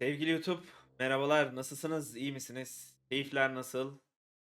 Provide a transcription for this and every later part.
Sevgili YouTube, merhabalar. Nasılsınız? İyi misiniz? Keyifler nasıl?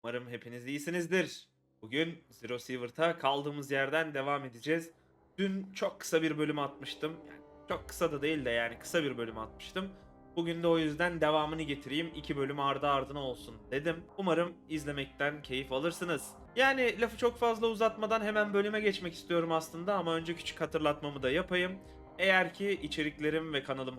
Umarım hepiniz iyisinizdir. Bugün Zero Sievert'a kaldığımız yerden devam edeceğiz. Dün çok kısa bir bölüm atmıştım. Yani çok kısa da değil de yani kısa bir bölüm atmıştım. Bugün de o yüzden devamını getireyim. iki bölüm ardı ardına olsun dedim. Umarım izlemekten keyif alırsınız. Yani lafı çok fazla uzatmadan hemen bölüme geçmek istiyorum aslında ama önce küçük hatırlatmamı da yapayım. Eğer ki içeriklerim ve kanalım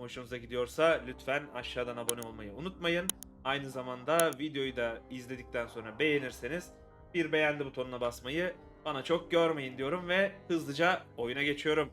hoşunuza gidiyorsa lütfen aşağıdan abone olmayı unutmayın. Aynı zamanda videoyu da izledikten sonra beğenirseniz bir beğendi butonuna basmayı bana çok görmeyin diyorum ve hızlıca oyuna geçiyorum.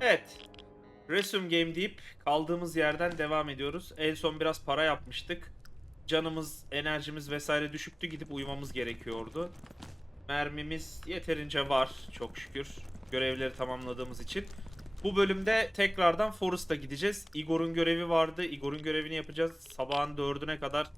Evet. Resume Game deyip kaldığımız yerden devam ediyoruz. En son biraz para yapmıştık. Canımız, enerjimiz vesaire düşüktü. Gidip uyumamız gerekiyordu. Mermimiz yeterince var çok şükür. Görevleri tamamladığımız için. Bu bölümde tekrardan Forest'a gideceğiz. Igor'un görevi vardı. Igor'un görevini yapacağız. Sabahın dördüne kadar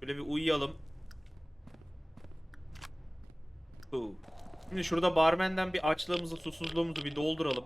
böyle bir uyuyalım. Şimdi şurada barmenden bir açlığımızı, susuzluğumuzu bir dolduralım.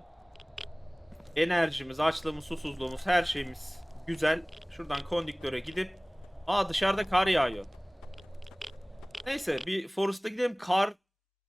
Enerjimiz, açlığımız, susuzluğumuz, her şeyimiz güzel. Şuradan kondüktöre gidip... Aa dışarıda kar yağıyor. Neyse bir Forest'a gidelim. Kar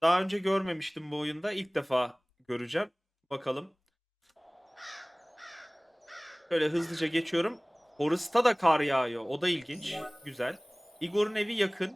daha önce görmemiştim bu oyunda. İlk defa göreceğim. Bakalım. Şöyle hızlıca geçiyorum. Forest'ta da kar yağıyor. O da ilginç. Güzel. Igor'un evi yakın.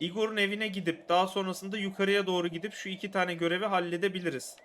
Igor'un evine gidip daha sonrasında yukarıya doğru gidip şu iki tane görevi halledebiliriz.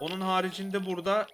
Onun haricinde burada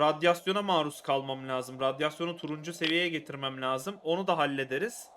radyasyona maruz kalmam lazım. Radyasyonu turuncu seviyeye getirmem lazım. Onu da hallederiz.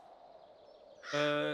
Ee,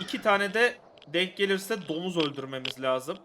iki tane de denk gelirse domuz öldürmemiz lazım.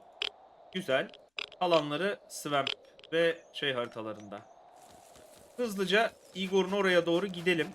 Güzel. Kalanları Swamp ve şey haritalarında. Hızlıca Igor'un oraya doğru gidelim.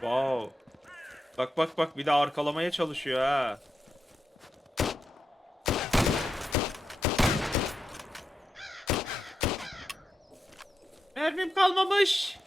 Wow. Bak bak bak bir de arkalamaya çalışıyor ha. Mermim kalmamış.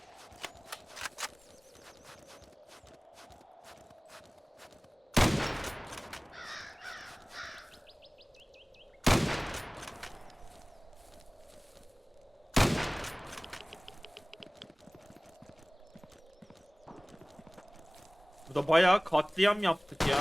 Burada bayağı katliam yaptık ya.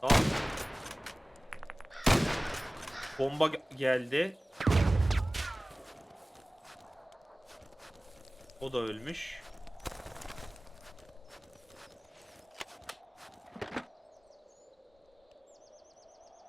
Tamam. Bomba ge- geldi. O da ölmüş.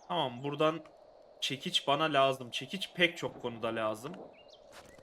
Tamam buradan çekiç bana lazım. Çekiç pek çok konuda lazım.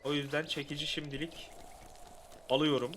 O yüzden çekici şimdilik alıyorum.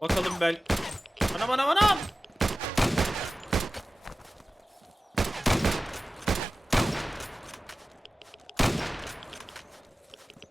Bakalım ben... Anam anam anam!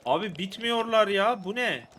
Abi bitmiyorlar ya. Bu ne?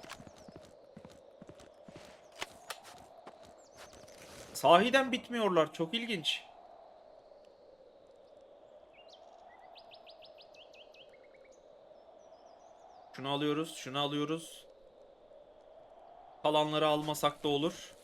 Sahiden bitmiyorlar. Çok ilginç. Şunu alıyoruz. Şunu alıyoruz. Kalanları almasak da olur.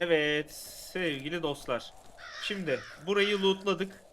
Evet sevgili dostlar. Şimdi burayı lootladık.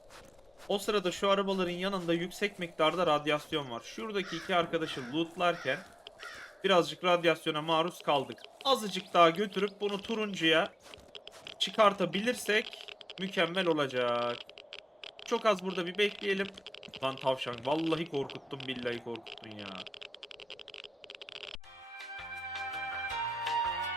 O sırada şu arabaların yanında yüksek miktarda radyasyon var. Şuradaki iki arkadaşı lootlarken birazcık radyasyona maruz kaldık. Azıcık daha götürüp bunu turuncuya çıkartabilirsek mükemmel olacak. çok az burada bir bekleyelim. Lan tavşan vallahi korkuttun billahi korkuttun ya.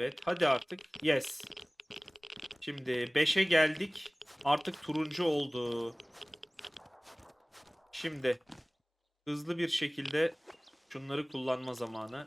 Evet hadi artık. Yes. Şimdi 5'e geldik. Artık turuncu oldu. Şimdi hızlı bir şekilde şunları kullanma zamanı.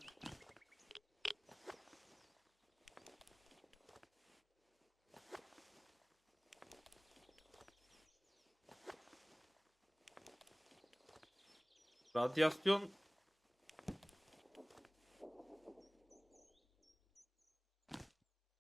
Radyasyon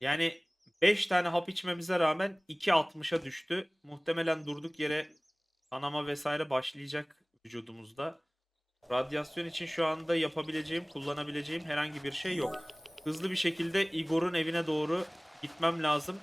Yani 5 tane hap içmemize rağmen 2.60'a düştü. Muhtemelen durduk yere kanama vesaire başlayacak vücudumuzda. Radyasyon için şu anda yapabileceğim, kullanabileceğim herhangi bir şey yok. Hızlı bir şekilde Igor'un evine doğru gitmem lazım.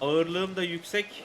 Ağırlığım da yüksek.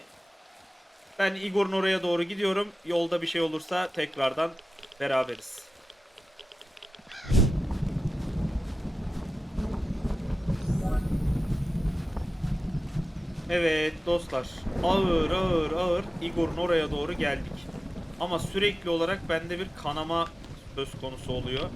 Ben Igor'un oraya doğru gidiyorum. Yolda bir şey olursa tekrardan beraberiz. Evet dostlar. Ağır ağır ağır Igor'un oraya doğru geldik. Ama sürekli olarak bende bir kanama söz konusu oluyor.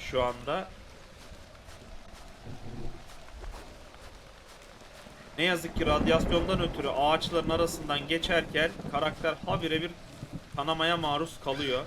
Şu anda. Ne yazık ki radyasyondan ötürü ağaçların arasından geçerken karakter habire bir kanamaya maruz kalıyor.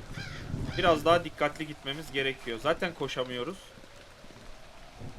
Biraz daha dikkatli gitmemiz gerekiyor. Zaten koşamıyoruz.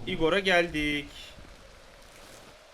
Igor'a geldik.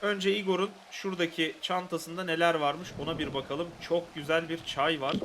Önce Igor'un şuradaki çantasında neler varmış ona bir bakalım. Çok güzel bir çay var.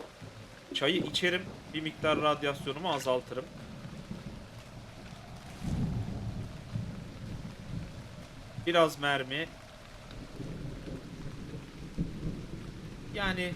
Çayı içerim. Bir miktar radyasyonumu azaltırım. Biraz mermi. Yani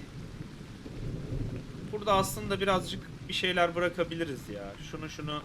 burada aslında birazcık bir şeyler bırakabiliriz ya. Şunu şunu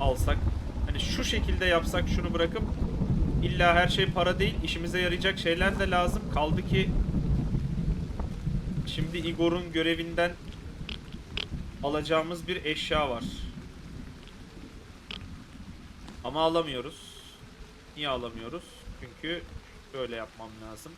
alsak. Hani şu şekilde yapsak şunu bırakıp İlla her şey para değil. işimize yarayacak şeyler de lazım. Kaldı ki şimdi Igor'un görevinden alacağımız bir eşya var. Ama alamıyoruz. Niye alamıyoruz? Çünkü böyle yapmam lazım.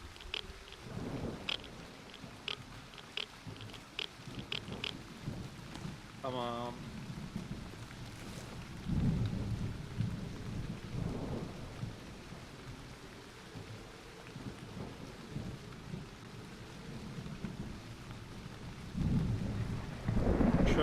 Tamam.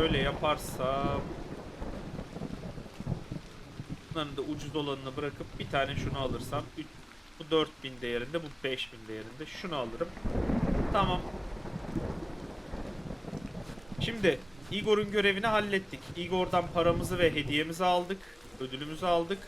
Şöyle yaparsam Bunların da ucuz olanını bırakıp bir tane şunu alırsam bu 4000 değerinde bu 5000 değerinde şunu alırım. Tamam. Şimdi Igor'un görevini hallettik. Igor'dan paramızı ve hediyemizi aldık. Ödülümüzü aldık.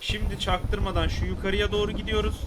Şimdi çaktırmadan şu yukarıya doğru gidiyoruz.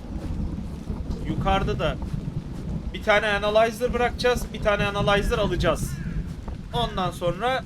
Yukarıda da bir tane analyzer bırakacağız. Bir tane analyzer alacağız. Ondan sonra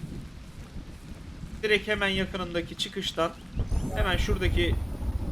direkt hemen yakınındaki çıkıştan hemen şuradaki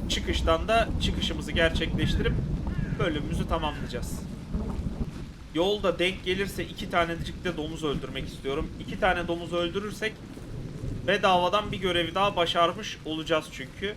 çıkıştan da çıkışımızı gerçekleştirip bölümümüzü tamamlayacağız. Yolda denk gelirse iki tanecik de domuz öldürmek istiyorum. İki tane domuz öldürürsek bedavadan bir görevi daha başarmış olacağız çünkü.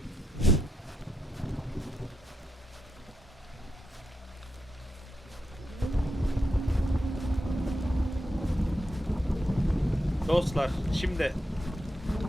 Dostlar şimdi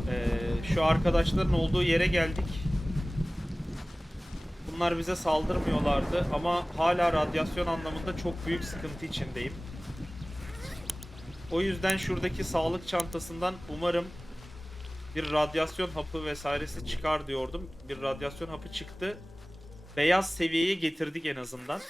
eee, şu arkadaşların olduğu yere geldik. Bunlar bize saldırmıyorlardı ama hala radyasyon anlamında çok büyük sıkıntı içindeyim. O yüzden şuradaki sağlık çantasından umarım bir radyasyon hapı vesairesi çıkar diyordum. Bir radyasyon hapı çıktı. Beyaz seviyeye getirdik en azından.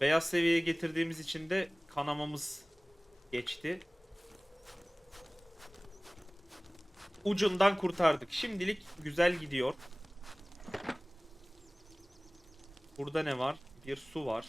Beyaz seviyeye getirdiğimiz için de kanamamız geçti. Ucundan kurtardık. Şimdilik güzel gidiyor. Burada ne var? Bir su var.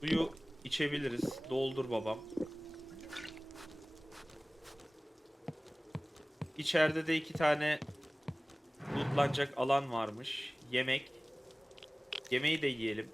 Suyu içebiliriz. Doldur babam. İçeride de iki tane lootlanacak alan varmış. Yemek. Yemeği de yiyelim.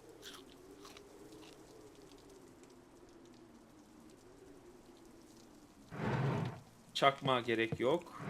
Çakma gerek yok.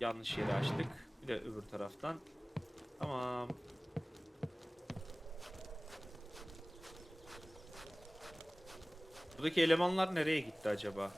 Yanlış yeri açtık. Bir de öbür taraftan. Tamam. Buradaki elemanlar nereye gitti acaba?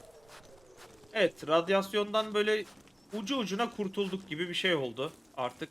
Evet, radyasyondan böyle ucu ucuna kurtulduk gibi bir şey oldu. Artık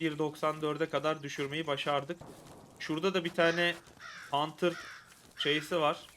1.94'e kadar düşürmeyi başardık. Şurada da bir tane Hunter şeysi var.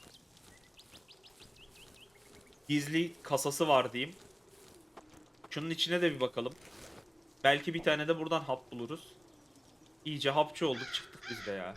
Gizli kasası var diyeyim. Şunun içine de bir bakalım. Belki bir tane de buradan hap buluruz. İyice hapçı olduk çıktık biz de ya.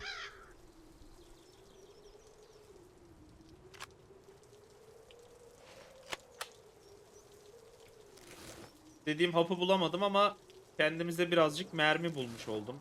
Dediğim hapı bulamadım ama kendimize birazcık mermi bulmuş oldum.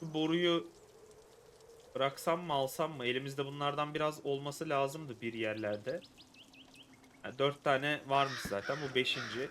Bu boruyu bıraksam mı alsam mı? Elimizde bunlardan biraz olması lazımdı bir yerlerde. Ha, dört tane varmış zaten. Bu beşinci.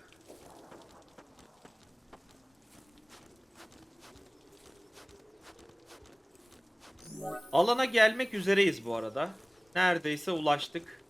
Alana gelmek üzereyiz bu arada. Neredeyse ulaştık.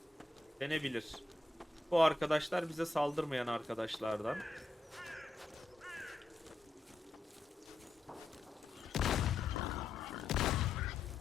Denebilir. Bu arkadaşlar bize saldırmayan arkadaşlardan.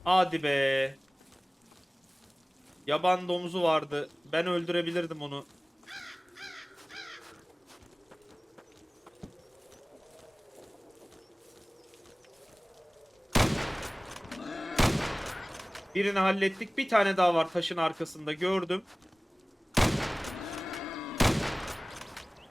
Hadi be. Yaban domuzu vardı. Ben öldürebilirdim onu. Birini hallettik. Bir tane daha var taşın arkasında gördüm.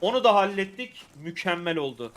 Onu da hallettik. Mükemmel oldu.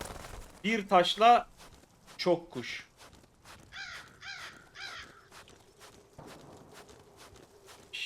Bir taşla çok kuş.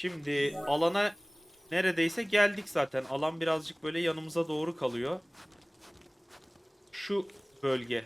Şimdi alana neredeyse geldik zaten. Alan birazcık böyle yanımıza doğru kalıyor. Şu bölge.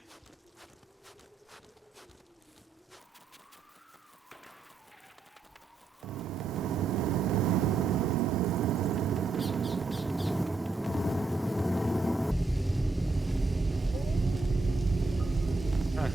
Heh.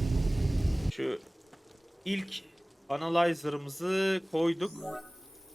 Şu ilk analyzer'ımızı koyduk.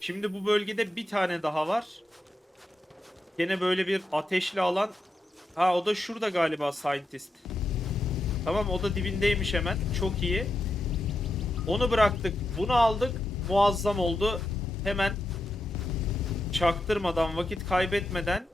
Şimdi bu bölgede bir tane daha var. Gene böyle bir ateşli alan. Ha o da şurada galiba scientist. Tamam o da dibindeymiş hemen. Çok iyi. Onu bıraktık. Bunu aldık. Muazzam oldu. Hemen çaktırmadan, vakit kaybetmeden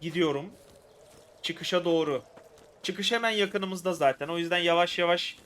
gidiyorum. Çıkışa doğru. Çıkış hemen yakınımızda zaten. O yüzden yavaş yavaş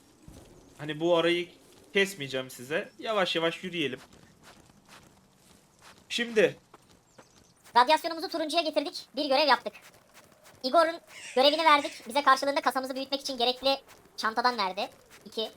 hani bu arayı kesmeyeceğim size. Yavaş yavaş yürüyelim. Şimdi Radyasyonumuzu turuncuya getirdik. Bir görev yaptık. Igor'un görevini verdik. Bize karşılığında kasamızı büyütmek için gerekli çantadan verdi. 2.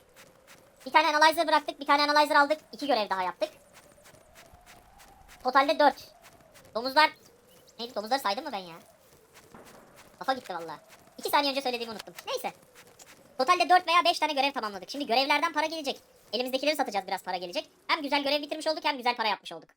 Bir tane analyzer bıraktık. Bir tane analyzer aldık. İki görev daha yaptık. Totalde 4. Domuzlar... Neydi domuzları saydım mı ben ya? Kafa gitti valla. 2 saniye önce söylediğimi unuttum. Neyse. Totalde 4 veya 5 tane görev tamamladık. Şimdi görevlerden para gelecek. Elimizdekileri satacağız biraz para gelecek. Hem güzel görev bitirmiş olduk hem güzel para yapmış olduk.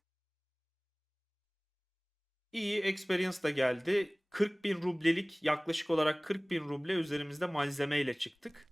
iyi experience da geldi. 40 bin rublelik yaklaşık olarak 40 bin ruble üzerimizde malzeme ile çıktık.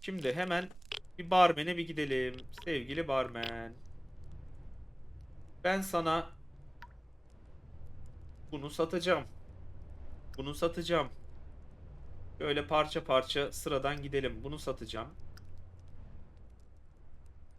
Şimdi hemen bir barmene bir gidelim. Sevgili barmen. Ben sana bunu satacağım. Bunu satacağım. Böyle parça parça sıradan gidelim. Bunu satacağım.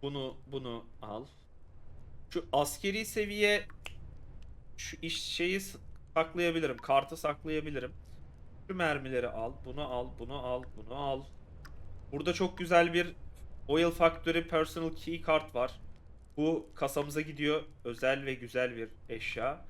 Bunu bunu al. Şu askeri seviye şu iş şeyi saklayabilirim. Kartı saklayabilirim. Şu mermileri al, bunu al, bunu al, bunu al. Burada çok güzel bir Oil Factory Personal Key kart var. Bu kasamıza gidiyor. Özel ve güzel bir eşya.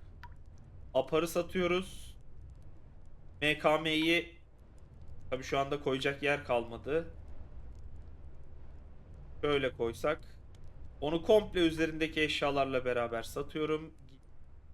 Aparı satıyoruz. MKM'yi tabi şu anda koyacak yer kalmadı. Şöyle koysak. Onu komple üzerindeki eşyalarla beraber satıyorum.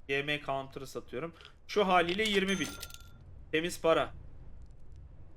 GM counter'ı satıyorum. Şu haliyle 20 bin. Temiz para.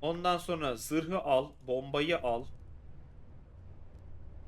Ondan sonra zırhı al, bombayı al.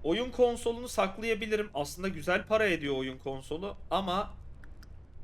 Oyun konsolunu saklayabilirim. Aslında güzel para ediyor oyun konsolu ama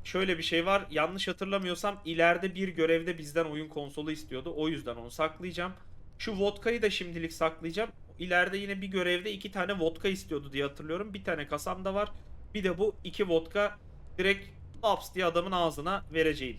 şöyle bir şey var. Yanlış hatırlamıyorsam ileride bir görevde bizden oyun konsolu istiyordu. O yüzden onu saklayacağım. Şu vodkayı da şimdilik saklayacağım. İleride yine bir görevde iki tane vodka istiyordu diye hatırlıyorum. Bir tane kasamda var. Bir de bu iki vodka direkt laps diye adamın ağzına vereceğim.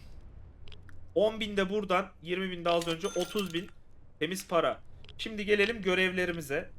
10 bin de buradan 20 bin de az önce 30 bin temiz para. Şimdi gelelim görevlerimize.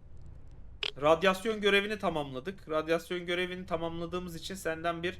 Radyasyon görevini tamamladık. Radyasyon görevini tamamladığımız için senden bir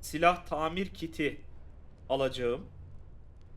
silah tamir kiti alacağım.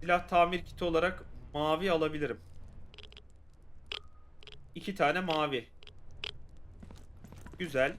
Silah tamir kiti olarak mavi alabilirim. İki tane mavi. Güzel.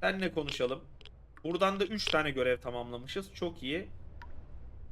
Senle konuşalım. Buradan da 3 tane görev tamamlamışız. Çok iyi.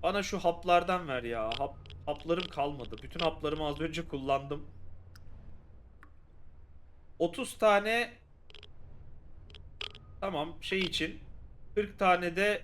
Bana şu haplardan ver ya. Hap, haplarım kalmadı. Bütün haplarımı az önce kullandım. 30 tane Tamam şey için 40 tane de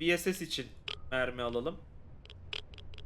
BSS için mermi alalım.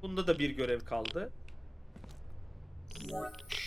Bunda da bir görev kaldı.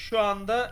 Şu anda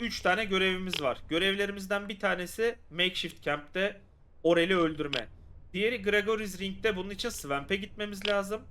3 tane görevimiz var. Görevlerimizden bir tanesi Makeshift Camp'te Orel'i öldürme. Diğeri Gregory's Ring'de bunun için Swamp'e gitmemiz lazım.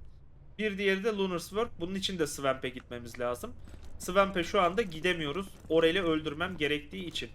Bir diğeri de Lunar's Work. Bunun için de Swamp'e gitmemiz lazım. Swamp'e şu anda gidemiyoruz. Orel'i öldürmem gerektiği için.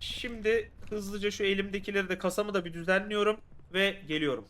Şimdi hızlıca şu elimdekileri de kasamı da bir düzenliyorum ve geliyorum.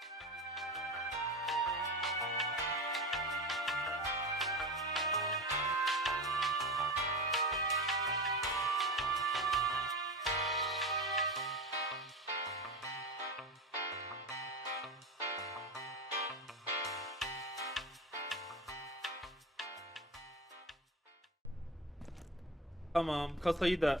Tamam, kasayı da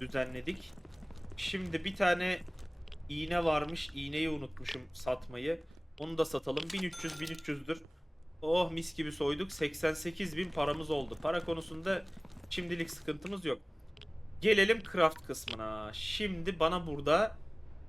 düzenledik. Şimdi bir tane iğne varmış. İğneyi unutmuşum satmayı. Onu da satalım. 1300 1300'dür. Oh mis gibi soyduk. 88 bin paramız oldu. Para konusunda şimdilik sıkıntımız yok. Gelelim craft kısmına. Şimdi bana burada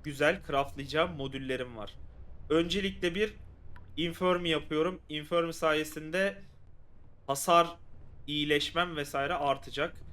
güzel craftlayacağım modüllerim var. Öncelikle bir Infirm yapıyorum. Infirm sayesinde hasar iyileşmem vesaire artacak.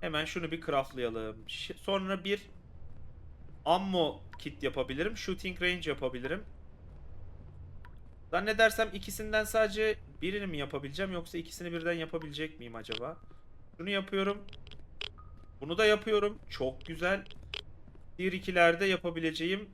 Hemen şunu bir craftlayalım. Ş- Sonra bir ammo kit yapabilirim. Shooting range yapabilirim. Zannedersem ikisinden sadece birini mi yapabileceğim yoksa ikisini birden yapabilecek miyim acaba? Şunu yapıyorum. Bunu da yapıyorum. Çok güzel. Diğer ikilerde yapabileceğim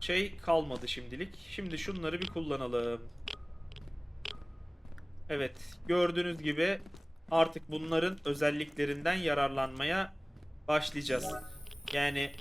şey kalmadı şimdilik. Şimdi şunları bir kullanalım. Evet, gördüğünüz gibi artık bunların özelliklerinden yararlanmaya başlayacağız. Yani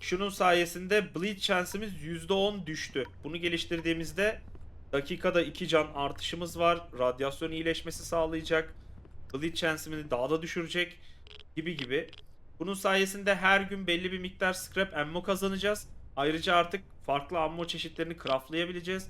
şunun sayesinde bleed şansımız %10 düştü. Bunu geliştirdiğimizde dakikada 2 can artışımız var. Radyasyon iyileşmesi sağlayacak. Bleed şansımızı daha da düşürecek gibi gibi. Bunun sayesinde her gün belli bir miktar scrap ammo kazanacağız. Ayrıca artık farklı ammo çeşitlerini craftlayabileceğiz.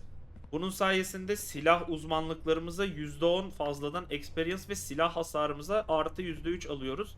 Bunun sayesinde silah uzmanlıklarımıza %10 fazladan experience ve silah hasarımıza artı %3 alıyoruz.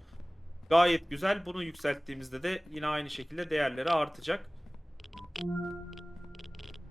Gayet güzel. Bunu yükselttiğimizde de yine aynı şekilde değerleri artacak.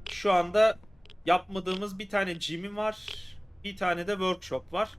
Şu anda yapmadığımız bir tane gym'im var. Bir tane de workshop var.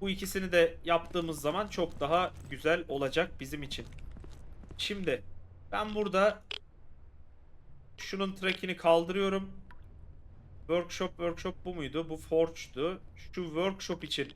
Bu ikisini de yaptığımız zaman çok daha güzel olacak bizim için. Şimdi ben burada şunun track'ini kaldırıyorum. Workshop workshop bu muydu? Bu Forge'du. Şu workshop için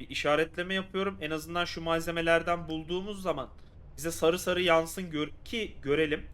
bir işaretleme yapıyorum. En azından şu malzemelerden bulduğumuz zaman bize sarı sarı yansın gör ki görelim.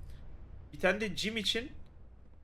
Bir tane de gym için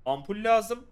ampul lazım.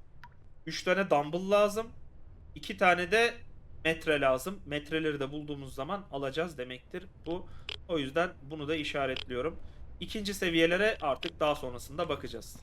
3 tane dumbbell lazım. 2 tane de metre lazım. Metreleri de bulduğumuz zaman alacağız demektir. Bu o yüzden bunu da işaretliyorum. İkinci seviyelere artık daha sonrasında bakacağız.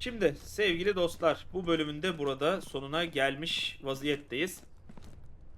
Şimdi sevgili dostlar bu bölümün de burada sonuna gelmiş vaziyetteyiz.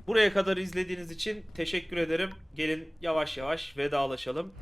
Buraya kadar izlediğiniz için teşekkür ederim. Gelin yavaş yavaş vedalaşalım.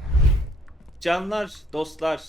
Canlar, dostlar.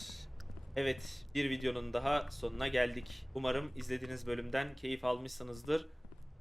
Evet, bir videonun daha sonuna geldik. Umarım izlediğiniz bölümden keyif almışsınızdır.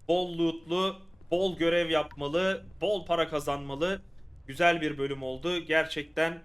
Bol lootlu, bol görev yapmalı, bol para kazanmalı. Güzel bir bölüm oldu. Gerçekten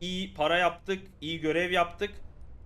iyi para yaptık, iyi görev yaptık.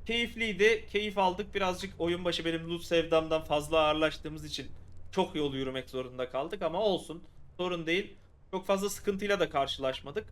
Keyifliydi, keyif aldık. Birazcık oyun başı benim loot sevdamdan fazla ağırlaştığımız için çok yol yürümek zorunda kaldık ama olsun. Sorun değil. Çok fazla sıkıntıyla da karşılaşmadık.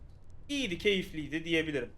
İyiydi, keyifliydi diyebilirim.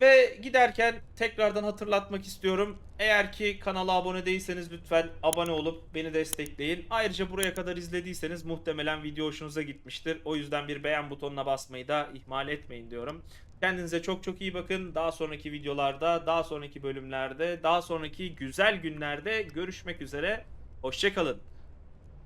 Ve giderken tekrardan hatırlatmak istiyorum. Eğer ki kanala abone değilseniz lütfen abone olup beni destekleyin. Ayrıca buraya kadar izlediyseniz muhtemelen video hoşunuza gitmiştir. O yüzden bir beğen butonuna basmayı da ihmal etmeyin diyorum. Kendinize çok çok iyi bakın. Daha sonraki videolarda, daha sonraki bölümlerde, daha sonraki güzel günlerde görüşmek üzere. Hoşçakalın.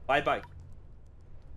Bay bay.